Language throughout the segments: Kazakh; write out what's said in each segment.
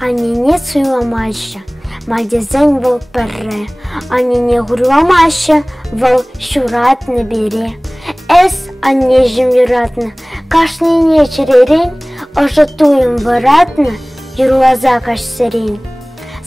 Анине суйламаще, мальдезен вол перре, анине гурламаще, вол щурат не бере. Эс аннежим юратна, кашнине черерень, ожатуем выратна, юрлаза каш серень.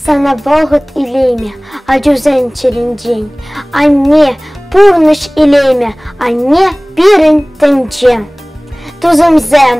Sana богат илеме, а дюзен черендень, а не пурныш илеме, а не пирен тенче. Тузымзем,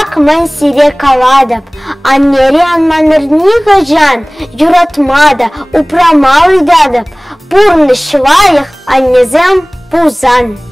ак мен сире каладып, а нериан манырни гажан, юратмада, упрамалы дадып, пурныш лайық, а незем пузан.